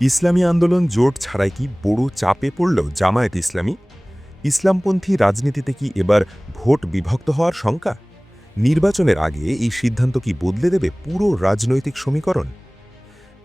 ইসলামী আন্দোলন জোট ছাড়াই কি বড় চাপে পড়ল জামায়াত ইসলামী? ইসলামপন্থী রাজনীতিতে কি এবার ভোট বিভক্ত হওয়ার শঙ্কা? নির্বাচনের আগে এই সিদ্ধান্ত কি বদলে দেবে পুরো রাজনৈতিক সমীকরণ?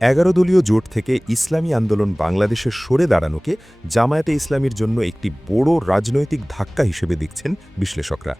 এগারো দলীয় জোট থেকে ইসলামী আন্দোলন বাংলাদেশের সরে দাঁড়ানোকে জামায়াতে ইসলামীর জন্য একটি বড় রাজনৈতিক ধাক্কা হিসেবে দেখছেন বিশ্লেষকরা।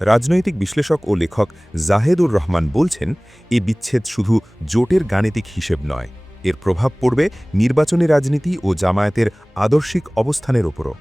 রাজনৈতিক বিশ্লেষক ও লেখক জাহেদুর রহমান বলছেন, এ বিচ্ছেদ শুধু জোটের গাণিতিক হিসেব নয় এর প্রভাব পড়বে নির্বাচনী রাজনীতি ও জামায়াতের আদর্শিক অবস্থানের ওপরও।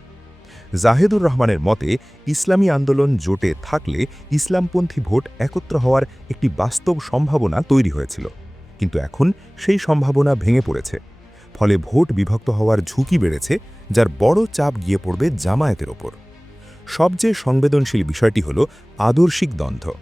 জাহেদুর রহমানের মতে, ইসলামী আন্দোলন জোটে থাকলে ইসলামপন্থী ভোট একত্র হওয়ার একটি বাস্তব সম্ভাবনা তৈরি হয়েছিল। কিন্তু এখন সেই সম্ভাবনা ভেঙে পড়েছে। ফলে ভোট বিভক্ত হওয়ার ঝুঁকি বেড়েছে, যার বড় চাপ গিয়ে পড়বে জামায়াতের ওপর। সবচেয়ে সংবেদনশীল বিষয়টি হল আদর্শিক দ্বন্দ্ব।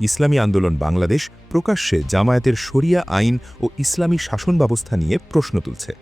ইসলামী আন্দোলন বাংলাদেশ প্রকাশ্যে জামায়াতের শরিয়া আইন ও ইসলামী শাসন ব্যবস্থা নিয়ে প্রশ্ন তুলছে।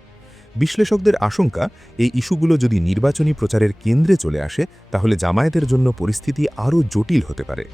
বিশ্লেষকদের আশঙ্কা, এই ইস্যুগুলো যদি নির্বাচনী প্রচারের কেন্দ্রে চলে আসে, তাহলে জামায়াতের জন্য পরিস্থিতি আরও জটিল হতে পারে।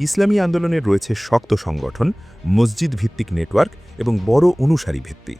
ইসলামী আন্দোলনের রয়েছে শক্ত সংগঠন মসজিদ ভিত্তিক নেটওয়ার্ক এবং বড় অনুসারী ভিত্তি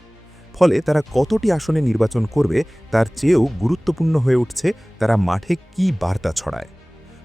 ফলে তারা কতটি আসনে নির্বাচন করবে, তার চেয়েও গুরুত্বপূর্ণ হয়ে উঠছে তারা মাঠে কী বার্তা ছড়ায়।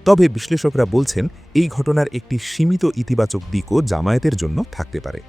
তবে বিশ্লেষকরা বলছেন, এই ঘটনার একটি সীমিত ইতিবাচক দিকও জামায়াতের জন্য থাকতে পারে।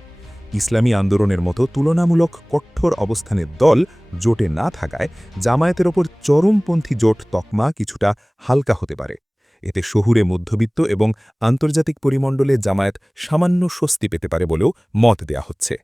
ইসলামী আন্দোলনের মতো তুলনামূলক কঠোর অবস্থানের দল জোটে না থাকায় জামায়াতের ওপর চরমপন্থী জোট তকমা কিছুটা হালকা হতে পারে। এতে শহুরে মধ্যবিত্ত এবং আন্তর্জাতিক পরিমণ্ডলে জামায়াত সামান্য স্বস্তি পেতে পারে বলেও মত দেয়া হচ্ছে।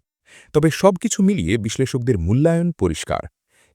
তবে সবকিছু মিলিয়ে বিশ্লেষকদের মূল্যায়ন পরিষ্কার।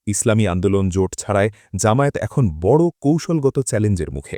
ইসলামী আন্দোলন জোট ছাড়ায় জামায়াত এখন বড় কৌশলগত চ্যালেঞ্জের মুখে।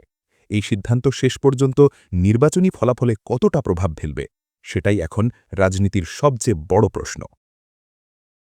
এই সিদ্ধান্ত শেষ পর্যন্ত নির্বাচনী ফলাফলে কতটা প্রভাব ফেলবে, সেটাই এখন রাজনীতির সবচেয়ে বড় প্রশ্ন।